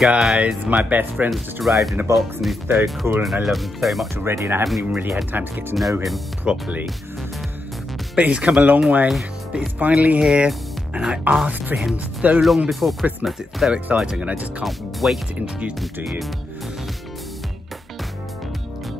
Guys, my best friend's just arrived in a box and he's so cool and I love him so much already and I haven't even really had time to get to know him properly. But he's come a long way, but he's finally here and I asked for him so long before Christmas. It's so exciting and I just can't wait to introduce him to you.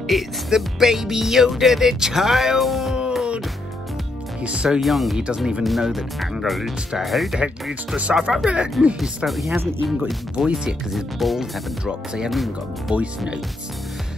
It's the baby Yoda, the child! He's so young, he doesn't even know that anger leads to hate, hate leads to suffering. He's so, he hasn't even got his voice yet because his balls haven't dropped, so he hasn't even got voice notes.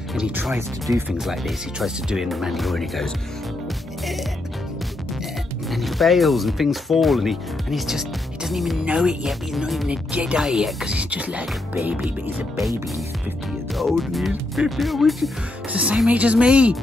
And he tries to do things like this. He tries to do it in the Mandalorian. He goes, and he fails, and things fall, and he and he's just he doesn't even know it yet. But he's not even a Jedi yet because he's just like a baby. But he's a baby. He's 50 years old, and he's 50. I wish he, he's the same age as me.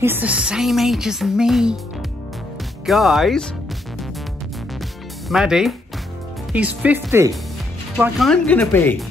He's the same age as me. Guys, Maddie, he's 50, like I'm gonna be.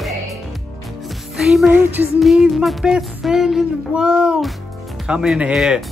Really? Same age as me, my best friend in the world. Come in here.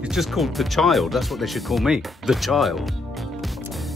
He's just called the child. That's what they should call me, the child.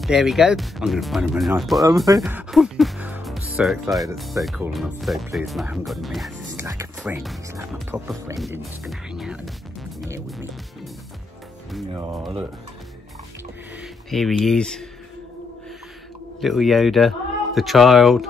There we go. I'm gonna find a really nice spot. I'm so excited. It's so cool, and I'm so pleased. And I haven't got him yet. He's like a friend. He's like my proper friend, and he's gonna hang out in here with me. Mm. Oh, look. Here he is. Little Yoda, the child.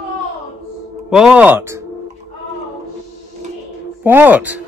What? What?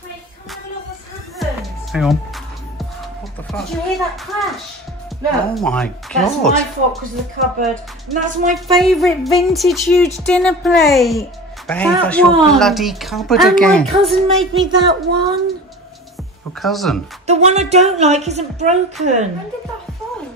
Quick, come and look. Hang on. What the fuck? Did you hear that crash? Look. Oh my god. That's my fault because of the cupboard. And that's my favourite vintage huge dinner plate. Babe, that that's your one. bloody cupboard and again. my cousin made me that one. Your cousin. The one I don't like isn't broken. When did that fall?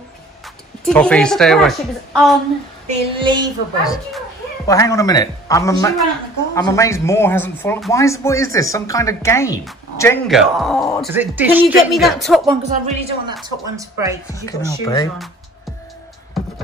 Did Toffee, you hear the stay crash? away. It was unbelievable. How did you hear Well, hang on a minute. I'm, You ama- out in the garden. I'm amazed more hasn't fallen. Why is what is this? Some kind of game? Oh, Jenga? Oh, God. Is it dish Can you get me that top one? Because I really don't want that top one to break because you've got Fucking shoes babe. on.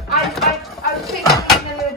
I, I, I was fixing it in the other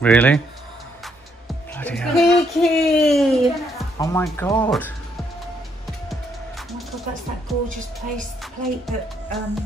Really? Bloody hell. Kiki! Oh my god. Oh my god, that's that gorgeous place, plate that um,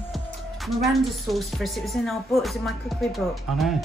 Miranda sourced for us. It was in our book, it was in my cookery book. I know.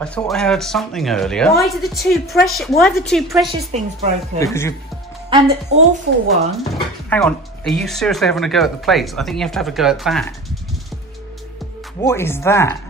I thought I heard something earlier. Why do the two precious? Why are the two precious things broken? Because you. and the awful one. Hang on. Are you seriously having a go at the plates? I think you have to have a go at that. What is that?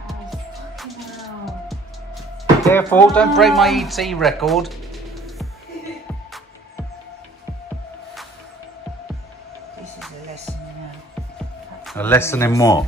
Careful, don't break my ET record. This is a lesson, know. A lesson in what?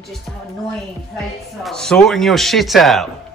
Just how annoying plates are. Sorting your shit out.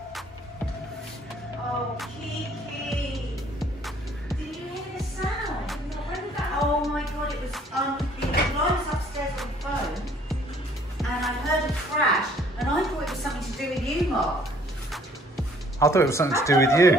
I thought it was something to do with you.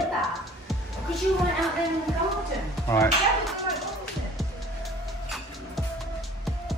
Because you went out there in the garden. Right, Yeah, it was like, what was it?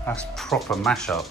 that's proper mashup.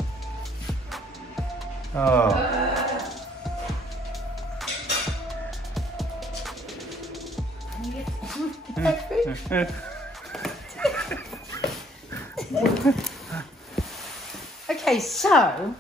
Oh. Okay, so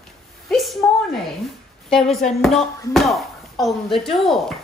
this morning there was a knock knock on the door.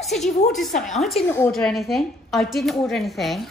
I said you've ordered something. I didn't order anything. I didn't order anything.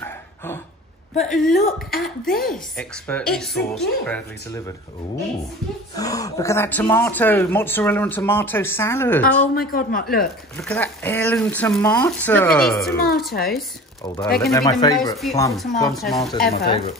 But look at this. Expertly It's sourced, proudly delivered. Ooh. It's a gift. Look at that tomato, mozzarella and tomato salad. Oh my god, Mark, look. Look at that heirloom tomato. Look at these tomatoes. Oh, They're they're, they're be my the favourite. Plum, plum tomatoes are my ever. favourite.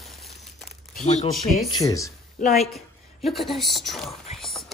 Oh my god, Peaches. peaches. Like, look at those strawberries.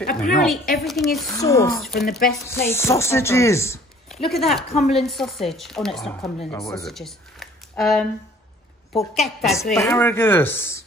Apparently everything is sourced from the best places. Sausages. Look at that Cumberland sausage. Oh no, it's not Cumberland. It's oh, is it? sausages. Um, porchetta. Asparagus.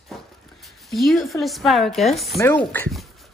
Beautiful asparagus. Milk.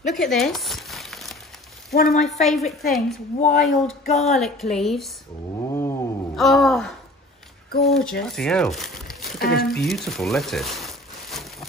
Look at this. One of my favourite things: wild garlic leaves. Ooh. Oh, gorgeous. Bloody hell. Look at Um, this beautiful lettuce.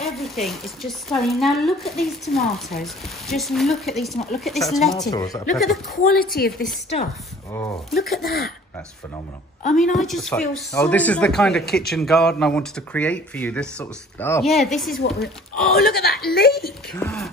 Everything is just stunning. Now look at these tomatoes. Just look at these tomatoes. Look at this that a tomato lettuce. or is that a Look at the quality of this stuff. Oh, Look at that. that's phenomenal. I mean, I just like- feel so. oh, this is the kind of kitchen garden I wanted to create for you. This sort of stuff. Yeah, this is what we're. Oh, look at that leek. Oh,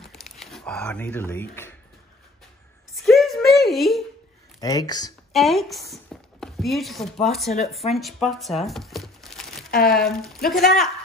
I need a leek. Excuse me. Eggs. Eggs. Beautiful butter. Look, French butter. Um, look at that.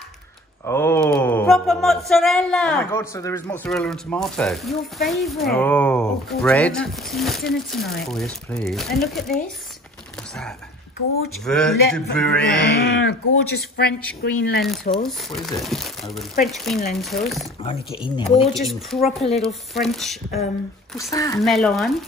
Oh. Proper mozzarella. Oh my god, so there is mozzarella and tomato. Your favourite. Oh, God, bread. do you want that for tea- dinner tonight. Oh, yes, please. And look at this. What's that? Gorgeous. Vertebrae. gorgeous French green lentils. What is it? I will... French green lentils. I want to get in there. Gorgeous, proper little French um, What's that? melon.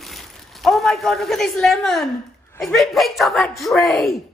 Oh my god, look at this lemon. It's been picked up a tree.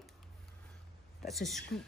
That's a squ-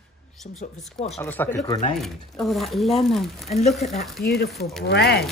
some sort of a squash. That looks like But a look- grenade. Oh, that lemon. And look at that beautiful bread.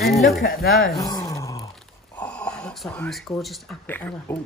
And look at those. oh, That looks like the most gorgeous apple ever. Oh,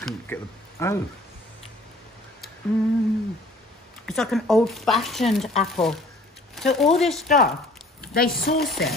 couldn't get the. Oh. Mmm. It's like an old-fashioned apple. So all this stuff, they source it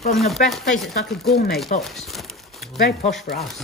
from the best place. It's like a gourmet box. Very posh for us.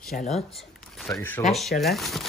Shallot. Is that your That's shallot?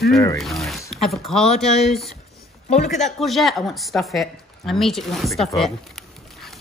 Shallot. Very nice. Avocados. Oh, look at that courgette. I want to stuff it. I mm. immediately want to stuff it. pardon?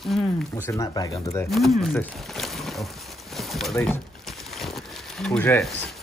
Mm. What's in that bag under there? What's this? Oh, what are these? Courgettes.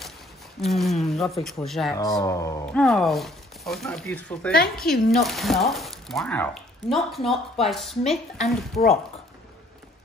Mm, lovely courgettes. Oh. Oh, Oh, isn't that a beautiful thing? thank you, Knock Knock. Wow. Knock Knock by Smith and Brock.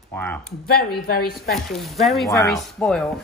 Wow. Very, very special. Very, Wow. very spoiled.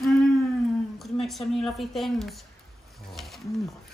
Mmm, could make so many lovely things.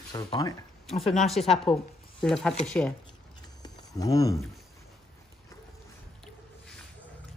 So bite. That's the nicest apple we'll have had this year. Mmm.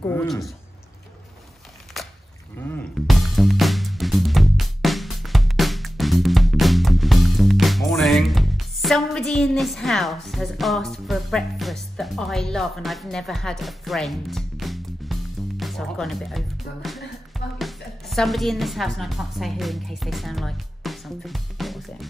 Gorgeous. Mmm. Mmm. Morning. Somebody in this house has asked for a breakfast that I love and I've never had a friend. So I've gone a bit overboard. Somebody in this house, and I can't say who in case they sound like something. It?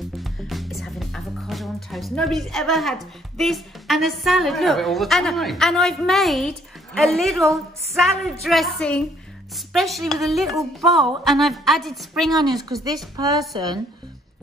Is having avocado on toast. Nobody's ever had this and a salad. Look, it all the and, and I've made a little salad dressing, especially with a little bowl, and I've added spring onions because this person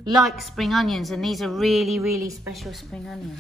likes spring onions, and these are really, really special spring onions.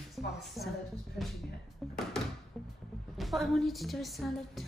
But I wanted to do a salad too.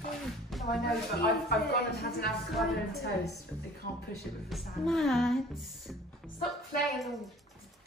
No, I know, but I've, I've gone and had an avocado and toast, but they can't push it with the salad. Mads. Stop playing all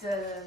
the um,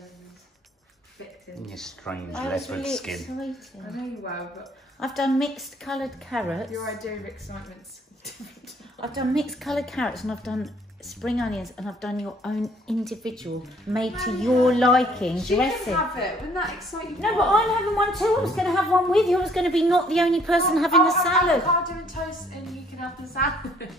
victim. Your strange I was leopard really skin. I know you will, but I've done mixed coloured carrots. your idea of excitement's different. I've done mixed coloured carrots and I've done spring onions and I've done your own individual, made to your liking She dressing. can have it. Wouldn't that excite you? No, but I'm having one too. I was going to have one with you. I was going to be not the only person having the I'll salad. Have avocado and toast, and you can have the salad.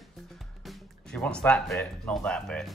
She wants that bit, not that bit.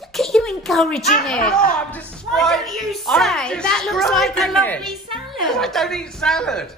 Look at you encouraging ah, it. I'm just Why don't you say that looks like a lovely I salad? I don't eat salad.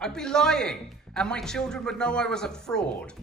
I'd be lying, and my children would know I was a fraud.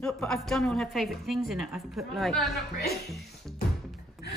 Look, but I've done all her favourite things in it. I've put like. no, not really.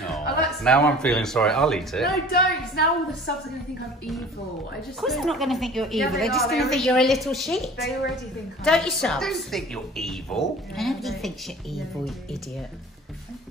Oh, like now I'm feeling sorry. I'll eat it. No, don't, because now all the subs are going to think I'm evil. I just. Of course, they're don't- going to think you're Yeah, evil. they They're just going to think you're a little shit. They already think I'm. Don't you, I don't think you're evil. Nobody thinks you're evil, you idiot.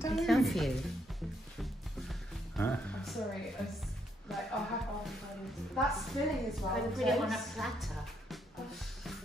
I love you. Huh? I'm sorry. I was, like, I'll have avocados. That's filling as well. I on put it on a toast. platter.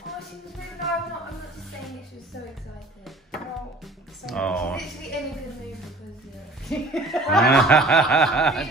Oh, she was really no, I'm not. I'm not just saying it. She was so excited. Oh, sorry. Oh. She's literally in a good mood because yeah. Just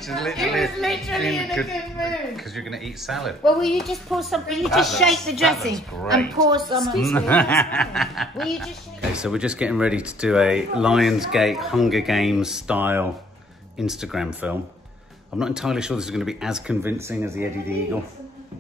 He literally, was literally in a good mood. Because you're going to eat salad. Well, will you just pour some? Will you That just looks- shake the dressing and pour some? Will you just shake? Okay, so we're just getting ready to do a Lionsgate Hunger Games style Instagram film. I'm not entirely sure this is going to be as convincing as the Eddie the Eagle,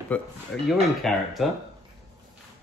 but uh, you're in character.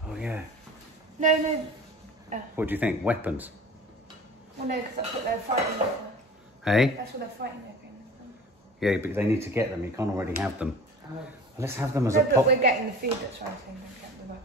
Oh yeah. No, no. What do you think? Weapons? Well, no, because I put they're fighting. Hey? That's what they're fighting over. Yeah, but they need to get them. You can't already have them. Let's have them as No, a but pop. we're getting the feed. That's what I'm saying. Don't the weapon.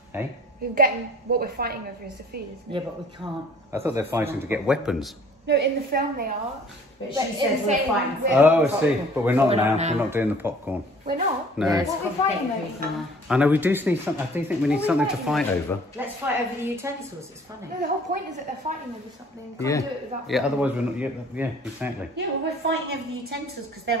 Eh? Hey? We're getting what we're fighting over is the feed, isn't it? Yeah, but we can't. I thought they're fighting to get weapons. No, in the film they are. But But she says we're same fighting. way- for Oh, I see. But we're not We're now. not We're not doing the popcorn. We're not. No. Yeah, What are we fighting over? I know we do need something. I do think we need What we something to fighting fight over. Let's fight over the utensils. It's funny. No, the whole point is that they're fighting over something. Can't Yeah. do it without Yeah. Otherwise, we're not. Yeah. Yeah. Exactly. Yeah, well, we're fighting over the utensils because they're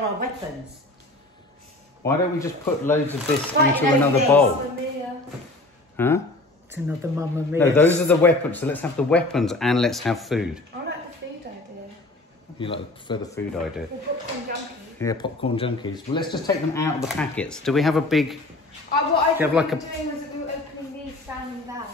our weapons. Why don't we just put loads of this Fighting into another this. bowl? Mamma mia. Huh? It's another mamma mia. No, those are the weapons. So let's have the weapons and let's have food. I like the food idea. You like prefer the food idea? We've got some. Yeah, popcorn junkies. Well, let's just take them out of the packets. Do we have a big? Uh, what I you have think like a- doing was we were opening these standing there,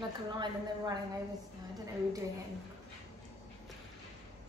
like a line, and then running over. I don't know. We were doing it.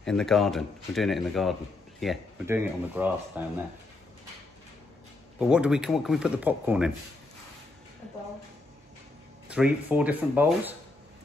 In In the garden. We're doing it in the garden. Yeah, we're doing it on the grass down there. But what do we? What can we put the popcorn in? a bowl. Three, four different bowls.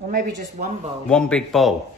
Or maybe just one bowl. One big bowl.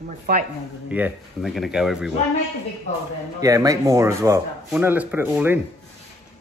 And we're fighting over them. Yeah, and they're going to go Shall I everywhere. make a big bowl then? Yeah, make more as well. stuff? Well, no, let's put it all in.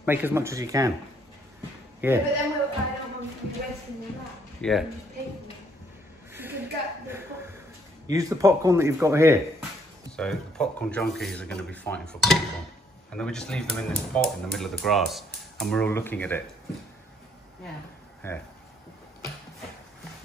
Make as much as you can. Yeah. Yeah, But then we'll, I don't want to be wasting all that. yeah. We just pay for it. We could get the Use the popcorn that you've got here. So the popcorn junkies are going to be fighting for popcorn. And then we just leave them in this pot in the middle of the grass and we're all looking at it. Yeah. Yeah.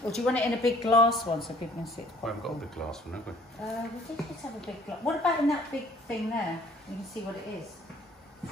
Or do you want it in a big glass one so people can see it? We haven't got a big glass one, have we? Uh, we did just have a big glass. What about in that big thing there? You can see what it is. I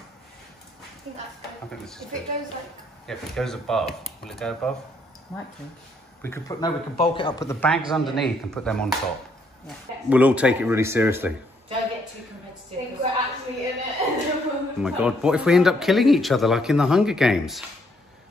think that's good. I think this is If it good. goes like, Yeah, if it goes above, will it go above? Might do. We could put, no, we could bulk it up, put the bags underneath and put them on top. Yeah. We'll all take it really seriously. Don't get too competitive. I competitive. think we're actually in it. Oh my God, what if we end up killing each other like in the Hunger Games?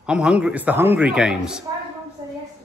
I'm hungry, it's the Hungry Games. Surprised Mum said yes to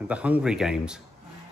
watching. The Hungry Games.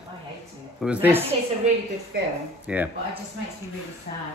I hate it. It was I I this, think it's a really good film, yeah. but it just makes me really sad.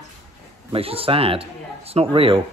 Makes you sad. Yeah. It's not real,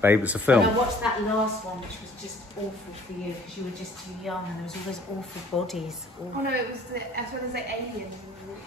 babe, it's a And film. I watched that last one, which was just awful for you because you were just too young and there was all those awful bodies. Awful. Oh no, it was the, that's when there's like aliens.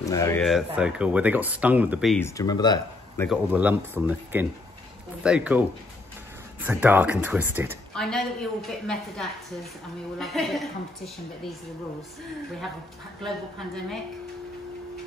No, yeah, it's so cool. Where they got stung with the bees, do you remember that? They got all the lumps on the skin. So cool. So dark and twisted. I know that we're all a bit method actors and we all like a bit of competition, but these are the rules. We have a global pandemic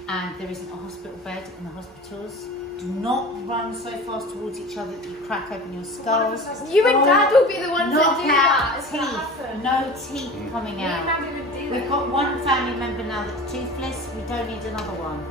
and there isn't a hospital bed in the hospitals. Do not run so fast towards each other that you crack open your skulls. You and Dad will be the ones that do that. out It's gonna teeth. No teeth mm. coming out. Dad would do We've got one family member now that's toothless. We don't need another one.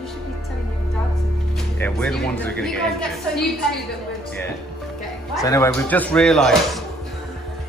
You should be telling your dad. Yeah, we're the ones that are going You to guys get get injured. so you two that would Yeah. Get So anyway, we've just realised.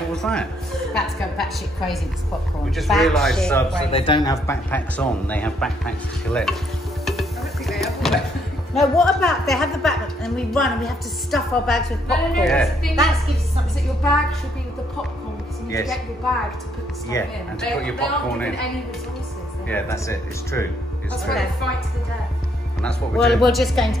What was that? That's going batshit crazy. This popcorn. We just Batshit realised, subs, that they don't have backpacks on. They have backpacks to collect. I don't think they have. No, what about they have the backpack and we run and we have to stuff our bags with No, no, popcorn? no. Yeah. That's the thing. That gives us is something. that your bag should be with the popcorn because you need Yes. to get your bag to put the stuff Yeah, in. and to they, put your they aren't popcorn in. any resources. Yeah, that's it. It's true. It's That's true. why they fight to the death. And that's what we're Well, doing. we're just going to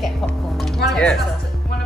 get popcorn. Then. One of Yeah.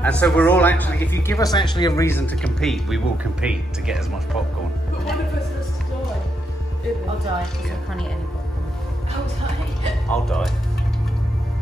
Us has to, one of And so we're all actually, if you give us actually a reason to compete, we will compete to get as much popcorn. But one of us has to die. I'll die because I can't eat any popcorn. I'll die. I'll die.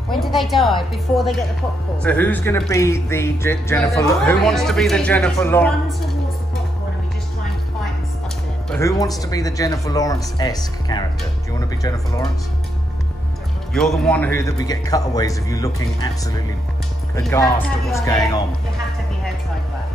When do they die? Before they get the popcorn? So who's going to be the Je- Jennifer? no, who no, wants to be the just Jennifer run Lawrence? towards the popcorn and we just try and fight and stuff it. But who wants to be the Jennifer Lawrence-esque character? Do you want to be Jennifer Lawrence? You're the one who that we get cutaways of you looking absolutely You have aghast to have at what's going hair- on. You have to have your hair tied back.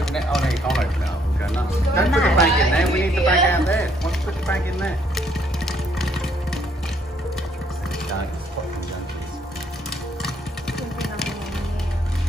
Open it. Oh no, you can't open it up. We'll go nuts. Don't put the bag in there. We need the bag out there. Why don't you put the bag in there? It's fucking junkies.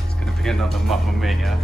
It's going to be another Mamma Mia.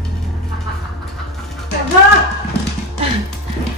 Oh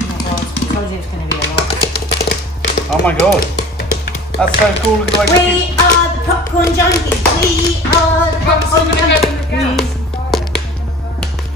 my god, I told you it's going to be a lot. Oh my god. That's so cool. Like We are the popcorn junkies. We are the popcorn gonna go in the gap. junkies.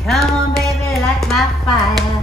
Come on, baby, light my fire.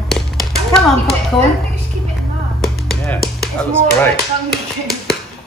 Come on, popcorn. think we should keep it in that. Yeah, that looks great. Hunger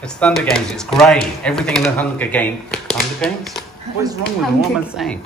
It's Thunder Games. It's great. Everything in the Hunger Game. Hunger Games? What is wrong with them? What am I saying?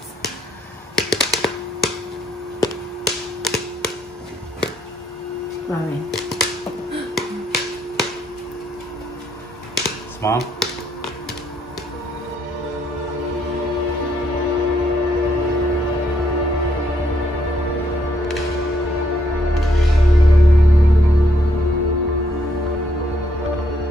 Growing. Smile.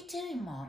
Doing? Mom?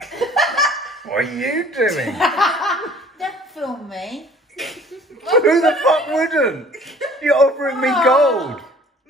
what are you doing? Don't film me. Who the fuck wouldn't? You're offering me gold.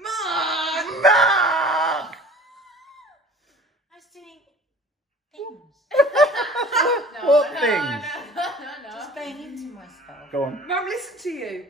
Mark! Mark! I was doing things. What no, things? No, no, no, Just going into myself. Go on. Mum, listen to you.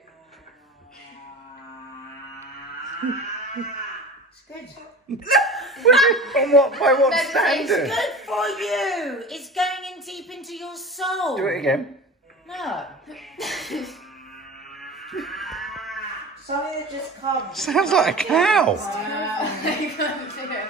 It's good. On what, by what standard? Good for you. It's going in deep into your soul. Do it again. No. Something that just comes. Sounds like a cow. I can't do it.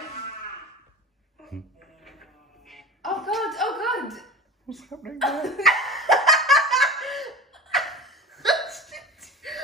Oh god, oh god. What's happening there?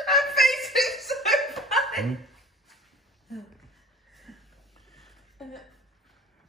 Her face is so funny. Hmm?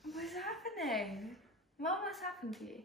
What's happening? Mum, what's happened to you?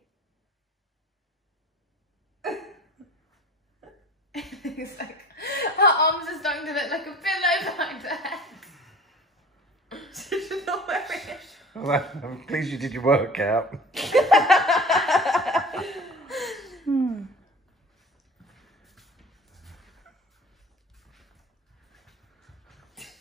it's like her arms are starting to look like a pillow back there. She's not wearing it. Well, I'm pleased you did your workout.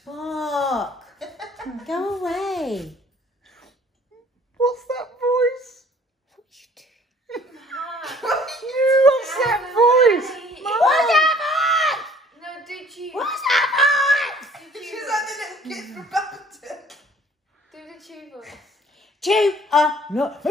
Mark, go away. What's that voice? Mark. What's that voice? What's happened? No, did you? What's happened? Did you She's like the little kid from Badminton. do the chew voice? Two are not.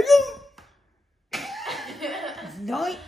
Night.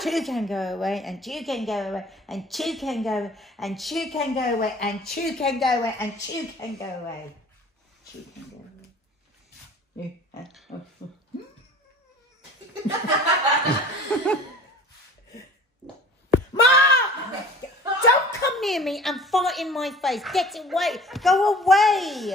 Two can go away, and two can go away, and two can go away, and two can go away, and two can go away, and two can go away. Two can go away. Mark! Don't come near me and fart in my face. Get away. Go away.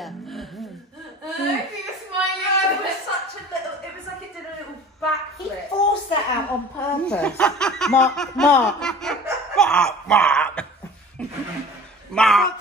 I think you're smiling. It was such a little. It was like it did a little backflip. He forced that out on purpose. Mark, Mark. Mark, Mark.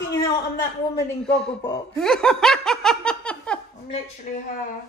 Mark. Fucking hell, I'm that woman in Gogglebox. I'm literally her.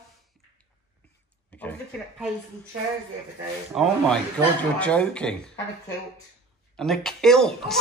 I was looking at Paisley chairs the other day. Oh well. my god, you're joking. And a kilt. And a kilt.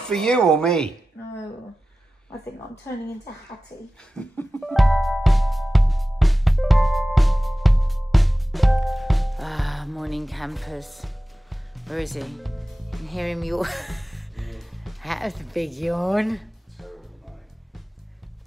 For you or me? No, I think I'm turning into Hattie. ah, morning campers. Where is he? I can hear him yawn. that was a big yawn.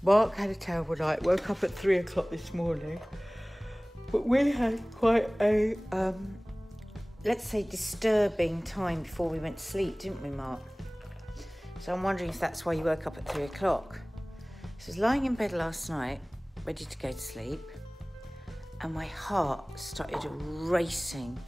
Mark had a terrible night. Woke up at three o'clock this morning. But we had quite a, um, let's say, disturbing time before we went to sleep, didn't we, Mark? So I'm wondering if that's why you woke up at three o'clock. So I was lying in bed last night, ready to go to sleep, and my heart started racing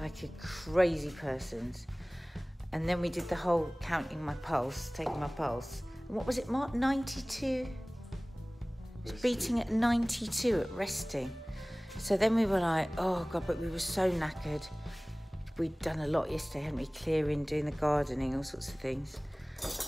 like a crazy person's. And then we did the whole counting my pulse, taking my pulse. And what was it, Mark? 92? It's beating at 92 at resting. So then we were like, oh God, but we were so knackered. We'd done a lot yesterday, hadn't we? Clearing, doing the gardening, all sorts of things.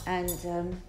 And um,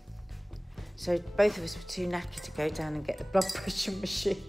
so both of us were too knackered to go down and get the blood pressure machine.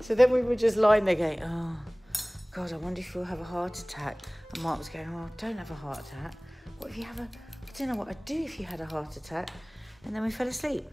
So then we were just lying there going, oh, God, I wonder if you'll have a heart attack. And Mark was going, oh, don't have a heart attack. What if you have a, I don't know what I'd do if you had a heart attack. And then we fell asleep.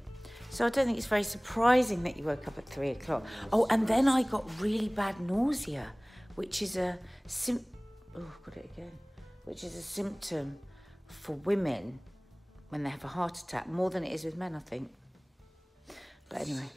So I don't think it's very surprising that you woke up at three o'clock. Oh, and then I got really bad nausea, which is a sim. Oh, got it again. Which is a symptom for women when they have a heart attack, more than it is with men, I think. But anyway.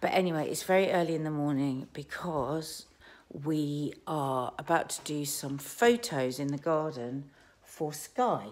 But anyway, it's very early in the morning because we are about to do some photos in the garden for Sky.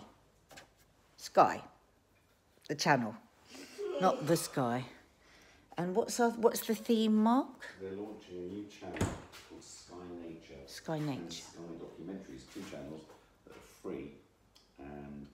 Sky, the channel, not the Sky. And what's our, what's the theme, Mark? They're launching a new channel called Sky Nature. Sky Nature. Sky Documentaries, two channels that are free. And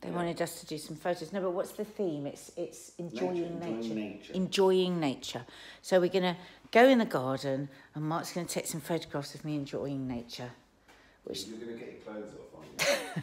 They wanted us to do some photos. No, but what's the theme? It's it's enjoying Nature, nature. enjoying nature. Enjoying nature. So we're gonna go in the garden, and Mark's gonna take some photographs of me enjoying nature. Which you're going to get your clothes off, aren't you?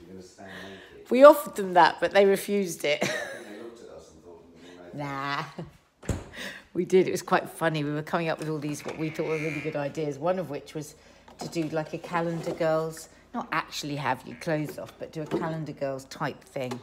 you're going to stand naked. we offered them that, but they refused it. I think they looked at us and thought, no. nah. we did. It was quite funny. We were coming up with all these what we thought were really good ideas. One of which was to do like a calendar girls, not actually have your clothes off, but do a calendar girls type thing.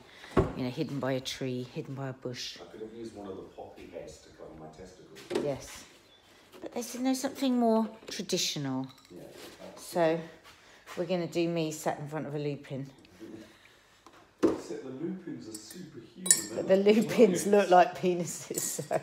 You know, hidden by a tree, hidden by a bush. I could have used one of the poppy heads to cover my testicles. Yes. But they said no, something more traditional. Yeah. So we're going to do me sat in front of a lupin. Except the lupins are superhuman. But the lupins look like penises, so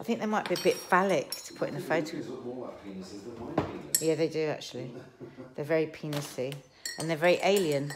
I think they might be a bit phallic to put in a photo. Lupins look more like penises than my penis. Yeah, they do actually. They're very penisy and they're very alien.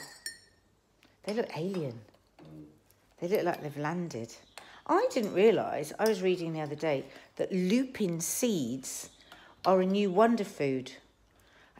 They look alien. Mm. They look like they've landed. I didn't realise, I was reading the other day, that lupin seeds are a new wonder food.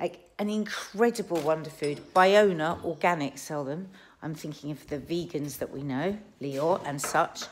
Like an incredible wonder food. Biona Organic sell them. I'm thinking of the vegans that we know, Leo and such.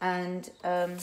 And um,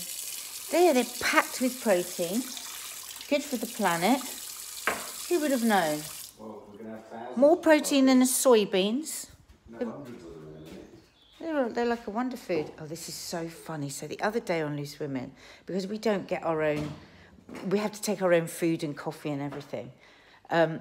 they're, they're packed with protein, good for the planet. Who would have known? Well, we're going to have. More protein than the soybeans. No, hundreds of them in a minute. They're, they're like a wonder food. Oh, this is so funny. So the other day on Loose Women, because we don't get our own, we have to take our own food and coffee and everything. Um,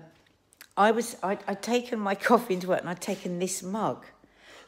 I was, I'd, I'd taken my coffee into work and I'd taken this mug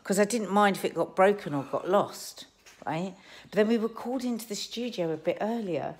because I didn't mind if it got broken or got lost, right? But then we were called into the studio a bit earlier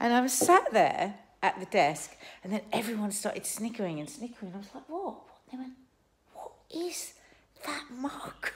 and I was sat there at the desk and then everyone started snickering and snickering. I was like, what? what? They went, what is that mug?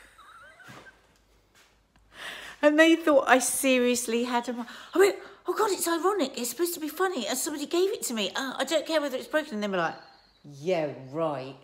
And they thought I seriously had a. I went, oh God, it's ironic. It's supposed to be funny. And somebody gave it to me. Uh, I don't care whether it's broken. And they were like, yeah, right.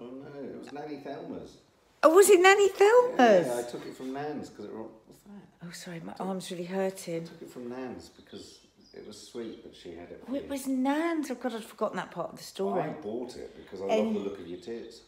Oh no, it was Nanny Thelma's. Oh, was it Nanny Thelma's? Yeah, I took it from Nan's because it. What's that? Oh, sorry, my arm's really hurting. I took it from Nan's because it was sweet that she had it. Oh, it was Nan's. Oh, God, I'd forgotten that part of the story. I bought it because I love the look of your tits.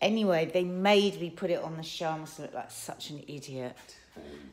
Anyway, they made me put it on the show. I must look like such an idiot.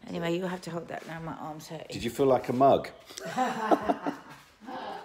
Anyway, you'll have to hold that now. My arm's hurting. Did you feel like a mug?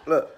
Look,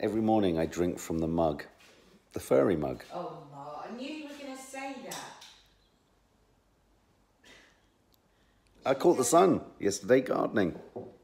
every morning I drink from the mug, the furry mug. Oh, no. I knew you were going to say that. I caught the sun yesterday gardening.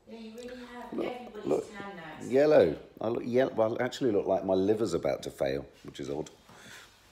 Yeah, you really have. Everybody's look. tan. Yellow. I look yellow. Well, I actually look like my liver's about to fail, which is odd.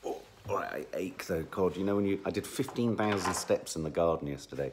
Oh, all right, I ache though. God, you know when you I did fifteen thousand steps in the garden yesterday.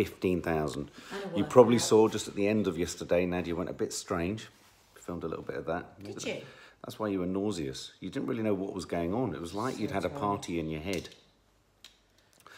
Fifteen thousand. You probably saw just at the end of yesterday, Nadia went a bit strange. Filmed a little bit of that. Did you? That's why you were nauseous. You didn't really know what was going on. It was like you'd had a party in your head.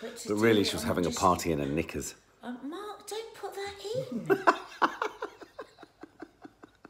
But, But really, she was I'm having a party in her knickers. Uh, Mark, don't put that in.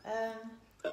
um,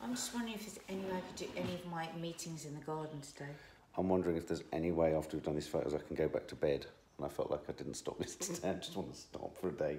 I'm just wondering if there's any way I could do any of my meetings in the garden today. I'm wondering if there's any way after we've done these photos I can go back to bed. And I felt like I didn't stop today. I just want to stop for a day.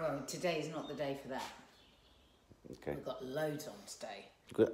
Well, today is not the day for that. Okay. We've got loads on today.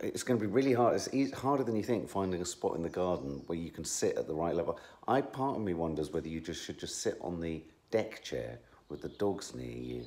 It's going to be really hard. It's harder than you think finding a spot in the garden where you can sit at the right level. I part of me wonders whether you just should just sit on the deck chair with the dogs near you,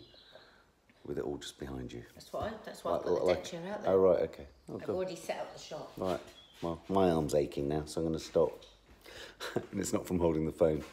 with it all just behind you. That's why. That's why I put the like- deck chair out oh, there. Oh right, okay. Oh, I've already set up the shop. Right. Well, my arm's aching now, so I'm going to stop. and it's not from holding the phone.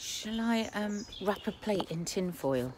Shall I um, wrap a plate in tin foil?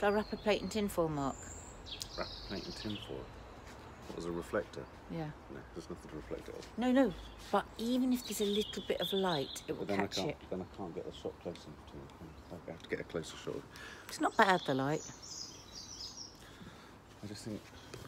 Shall I wrap a plate in tin foil, Mark? Wrap a plate in tin foil. What was a reflector? Yeah. No, there's nothing to reflect it off. No, no. But even if there's a little bit of light, it will But then I catch can't. it. Then I can't get the shot close enough to it. I have to get a closer shot. It's not bad, the light. I just think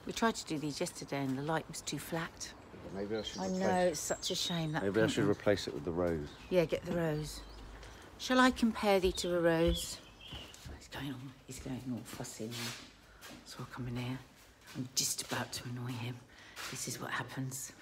We tried to do these yesterday and the light was too flat. Maybe I should. I replace know, it's such a shame that. Maybe I should one. replace it with the rose. Yeah, get the rose. Shall I compare thee to a rose? He's going on. He's going all fussy now. So I'll come in here. I'm just about to annoy him. This is what happens.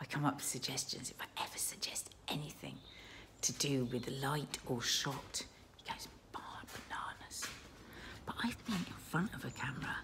I come up with suggestions. If I ever suggest anything to do with light or shot, he goes bar bananas. But I've been in front of a camera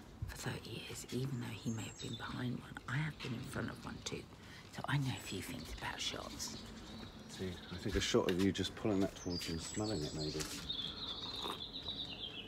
30 years, even though he may have been behind one. I have been in front of one too. So I know a few things about shots. See, I think a shot of you just pulling that towards you and smelling it, maybe.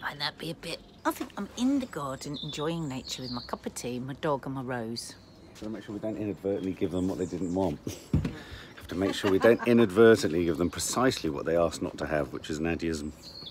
Might that be a bit? I think I'm in the garden enjoying nature with my cup of tea, my dog, and my rose. Gotta make sure we don't inadvertently give them what they didn't want. have to make sure we don't inadvertently give them precisely what they asked not to have, which is Nadia's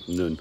nun.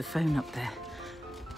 The phone up there.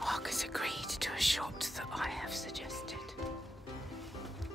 Mark has agreed to a shot that I have suggested.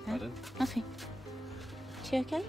Pardon? Nothing. Is she okay?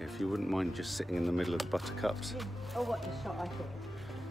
If you wouldn't mind just sitting in the middle of the buttercups. Oh, what the shot I thought.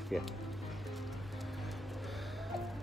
Yeah.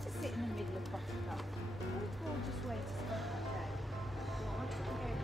Just sit in the middle of Buttercup. Or oh, just wait to start that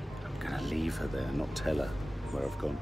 day. I'm going to leave her there, not tell her where I've gone.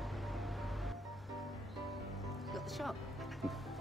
Got the shot.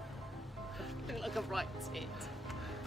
Look like a right tit.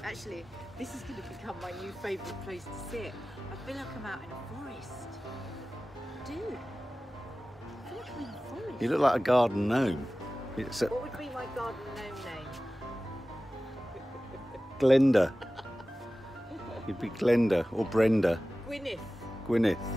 Actually, this is going to become my new favourite place to sit. I feel like I'm out in a forest. I do. I feel like I'm in a forest. You look like a garden gnome. It's a What would be my garden gnome name? Glenda. You'd be Glenda or Brenda. Gwyneth. Gwyneth.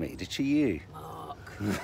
Aroused me, did she you? Mark. Isn't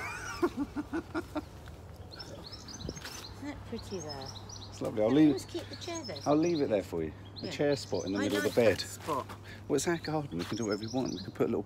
it pretty there? It's lovely. I'll Can leave, always keep the chair there? I'll leave it there for you. A Yeah. chair spot in the I middle like of the bed. that spot. Well, it's our garden. We can do whatever we want. We can put a little.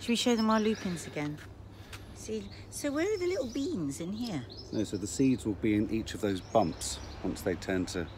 Should we show them our lupins again? See, so where are the little beans in here? No, so the seeds will be in each of those bumps once they turn to God,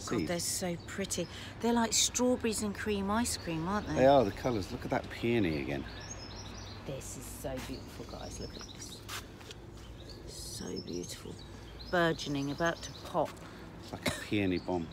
seed. they're so pretty. They're like strawberries and cream ice cream, aren't they? They are the colours. Look at that peony again. This is so beautiful, guys. Look at this. So beautiful. Burgeoning, about to pop. It's like a peony bomb.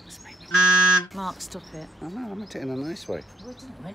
Mark, stop it. Oh no, I meant it in a nice way.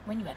When, you went,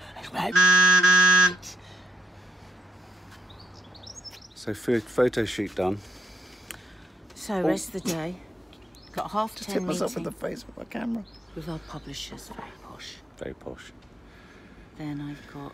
So pho- photo shoot done. So, oh. rest of the day. Got half Just ten hit myself meeting in the face with my camera. with our publishers, very posh. Very posh. Then I've got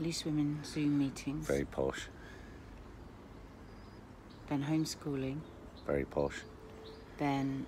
Loose Women Zoom meetings. Very posh. Then homeschooling. Very posh. Then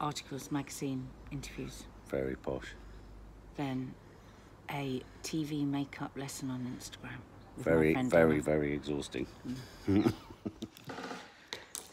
articles, magazine interviews. Very posh. Then a TV makeup lesson on Instagram. Very, very, Emma. very exhausting.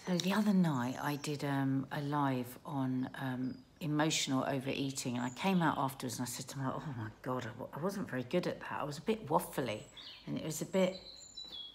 So the other night I did um, a live on um, emotional overeating, and I came out afterwards and I said to myself, "Oh my god, I, wasn't very good at that. I was a bit waffly, and it was a bit.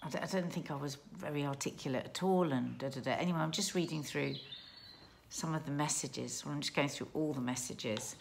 I d- I don't think I was very articulate at all." And da da da. Anyway, I'm just reading through some of the messages. Well, I'm just going through all the messages,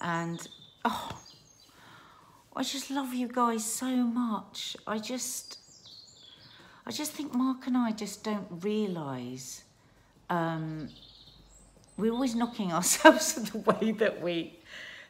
and oh, I just love you guys so much. I just. I just think Mark and I just don't realise um, we're always knocking ourselves the way that we,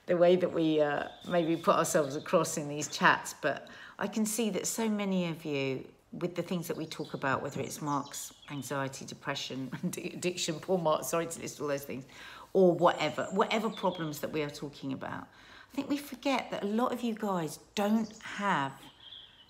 the way that we uh, maybe put ourselves across in these chats. But I can see that so many of you, with the things that we talk about, whether it's Mark's anxiety, depression, addiction, poor Mark, sorry to list all those things, or whatever, whatever problems that we are talking about. I think we forget that a lot of you guys don't have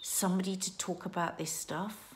somebody to talk about this stuff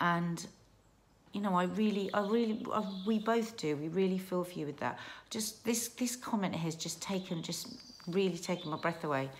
and you know i really i really I, we both do. We really feel for you with that. Just this this comment has just taken just really taken my breath away.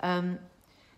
Um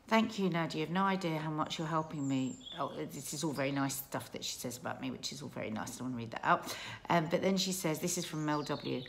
thank you nadia. You have no idea how much you're helping me. Oh this is all very nice stuff that she says about me which is all very nice. I want to read that out. Um, but then she says this is from mel w.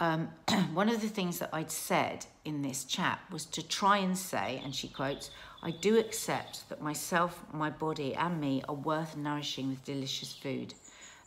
Um, one of the things that I'd said in this chat was to try and say, and she quotes, I do accept that myself, my body, and me are worth nourishing with delicious food.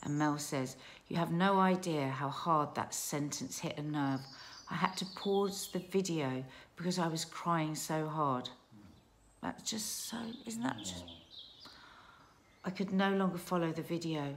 And Mel says, You have no idea how hard that sentence hit a nerve. I had to pause the video because I was crying so hard. That's just so, isn't that just. I could no longer follow the video.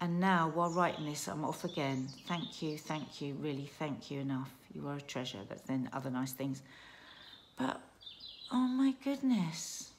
And now, while writing this, I'm off again. Thank you, thank you, really, thank you enough. You are a treasure. That's then other nice things. But, oh my goodness.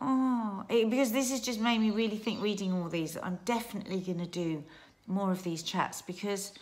Oh, it, because this has just made me really think reading all these. I'm definitely going to do more of these chats because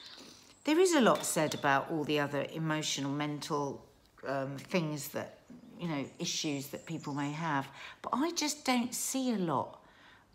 there is a lot said about all the other emotional, mental um, things that, you know, issues that people may have. But I just don't see a lot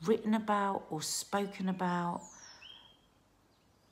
written about or spoken about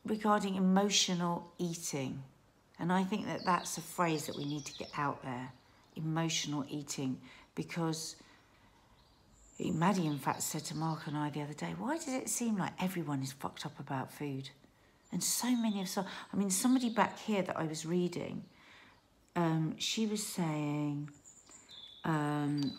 regarding emotional eating. And I think that that's a phrase that we need to get out there emotional eating because Maddie, in fact, said to Mark and I the other day, why does it seem like everyone is fucked up about food? And so many of so, I mean, somebody back here that I was reading um, she was saying um,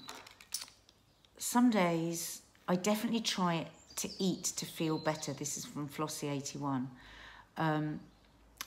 some days I definitely try to eat to feel better. This is from Flossie81. Um,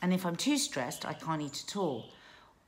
and if I'm too stressed, I can't eat at all.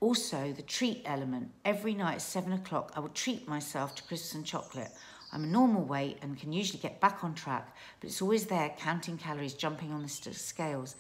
Also, the treat element. Every night at seven o'clock, I will treat myself to crisps and chocolate. I'm a normal weight and can usually get back on track, but it's always there counting calories, jumping on the scales.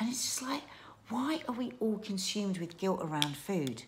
And it's just like, why are we all consumed with guilt around food?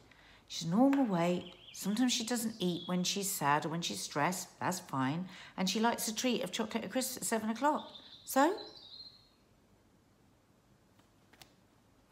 She's a normal weight. Sometimes she doesn't eat when she's sad or when she's stressed. That's fine. And she likes a treat of chocolate or crisps at seven o'clock. So?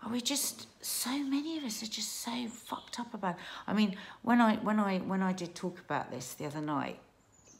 Are we just so many of us are just so fucked up about It. I mean, when I when I when I did talk about this the other night,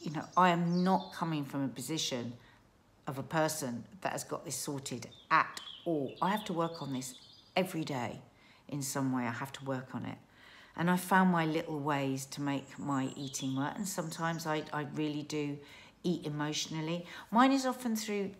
you know, I am not coming from a position of a person that has got this sorted at all. I have to work on this every day in some way. I have to work on it. And I found my little ways to make my eating work. And sometimes I, I really do eat emotionally. Mine is often through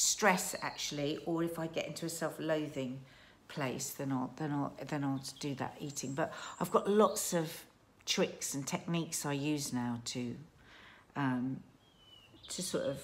stress actually, or if I get into a self-loathing place, then I'll then I'll then I'll do that eating. But I've got lots of tricks and techniques I use now to um, to sort of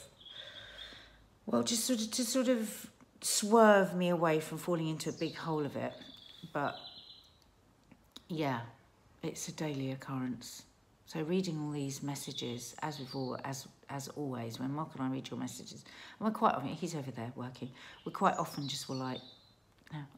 well, just sort of to sort of swerve me away from falling into a big hole of it. But yeah, it's a daily occurrence. So reading all these messages, as all, as as always, when Mark and I read your messages, and we're quite often he's over there working. We're quite often just were like,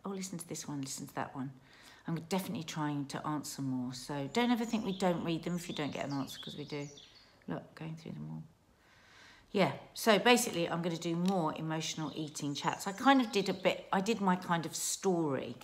oh, listen to this one, listen to that one. I'm definitely trying to answer more. So don't ever think we don't read them if you don't get an answer, because we do. Look, going through them all. Yeah, so basically I'm going to do more emotional eating chats. I kind of did a bit, I did my kind of story.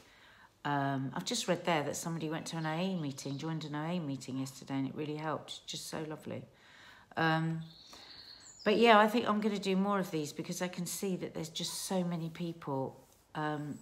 Um, I've just read there that somebody went to an AA meeting, joined an AA meeting yesterday, and it really helped. Just so lovely. Um, but yeah, I think I'm going to do more of these because I can see that there's just so many people um,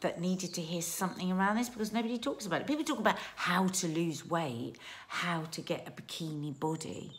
that needed to hear something around this because nobody talks about it. People talk about how to lose weight, how to get a bikini body,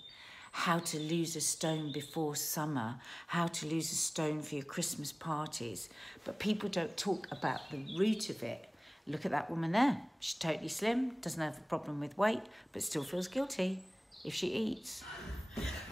how to lose a stone before summer, how to lose a stone for your Christmas parties. But people don't talk about the root of it. Look at that woman there. She's totally slim, doesn't have a problem with weight, but still feels guilty if she eats.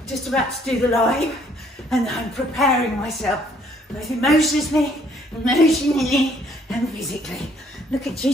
Just about to do the live, and I'm preparing myself both emotionally, emotionally, and physically. Look at Chi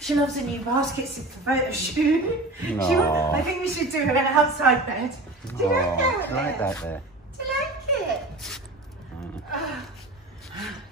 She loves her new baskets for photo shoot. I think we should do her an outside bed. Do you like that? I like that there. Do you like it?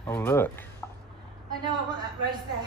Oh, look. I know I want that rose there.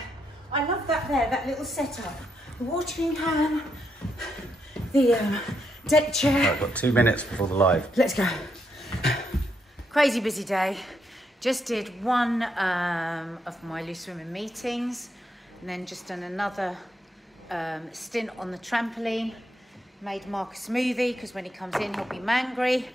I love that there, that little setup. The watering can, the um, deck chair. I've got two minutes before the live. Let's go. Crazy busy day. Just did one um, of my loose women meetings and then just done another um, stint on the trampoline. Made Mark a smoothie because when he comes in he'll be mangry.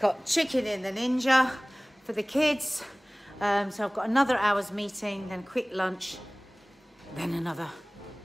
Got chicken in the ninja for the kids. Um, so I've got another hour's meeting, then quick lunch, then another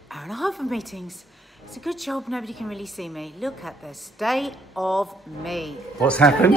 hour and a half of meetings. It's a good job nobody can really see me. Look at the state of me. What's happened?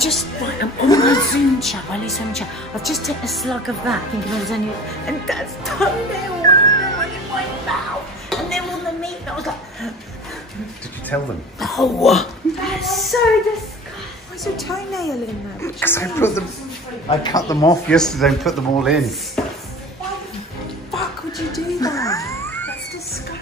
Just right, I'm on my Zoom chat, my new Zoom chat. I've just taken a slug of that, thinking I was only, and that's toenail in my mouth. And then on the meat, I was like, Did you tell them? oh, That's so disgusting. Why's your toenail in there? Because I put them, I cut them off yesterday and put them all in.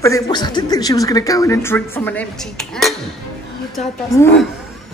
But it was, I didn't think she was going to go in and drink from an empty can. Oh, Dad, that's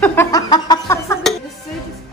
That's so disgusting.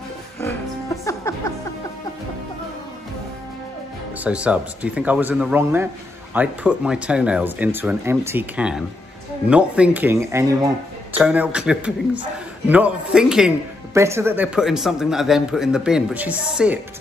So, subs, do you think I was in the wrong there? I put my toenails into an empty can, not thinking anyone, toenail clippings, not thinking better that they're putting something that I then put in the bin, but she's sipped.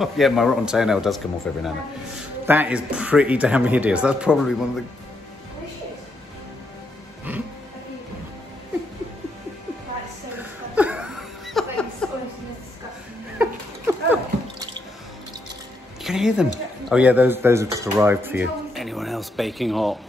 Oh, yeah, my rotten toenail does come off every now and then. That is pretty damn hideous. That's probably one of the. Hmm? You can hear them. Oh yeah, those those have just arrived for you. Anyone else baking hot?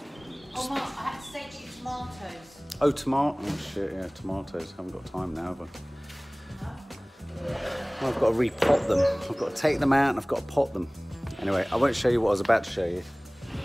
Oh, Mark, I had to say to you tomatoes. Oh, tomato. Oh shit, yeah, tomatoes. Haven't got time now, have I? Well, I've got to repot them. I've got to take them out and I've got to pot them. Anyway, I won't show you what I was about to show you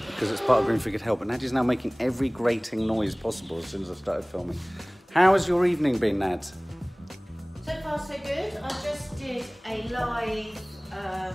because it's part of Green Fingered Hell. But Nadia's now making every grating noise possible as soon as I started filming. How has your evening been, Nad? So far, so good. I just did a live um,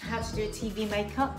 how to do a TV makeup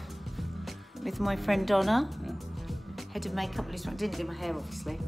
with my friend Donna, head of makeup. At least I didn't do my hair, obviously.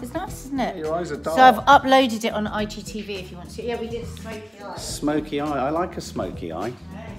It's nice, isn't it? Your eyes are dark. So I've uploaded it on IGTV if you want to. Yeah, we did smoky Eye. Smoky eye. I like a smoky eye.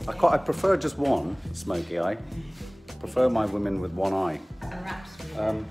I, I prefer just one smoky eye. I prefer my women with one eye. And wraps. Um,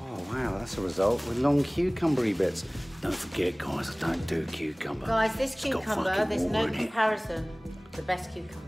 oh wow, that's a result with long cucumbery bits. Don't forget, guys, I don't do cucumber. Guys, this It's cucumber, there's no water in it. comparison. The best cucumber.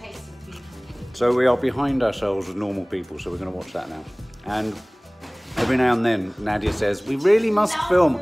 Tasty cucumber. So we are behind ourselves with normal people, so we're going to watch that now. And every now and then, Nadia says, we really must film.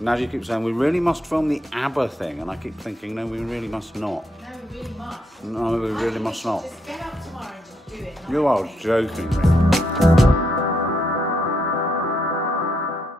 Nadia keeps saying, we really must film the ABBA thing. And I keep thinking, no, we really must not. No, we really must. No, we really must not. Just get up tomorrow and just do it. You are joking me.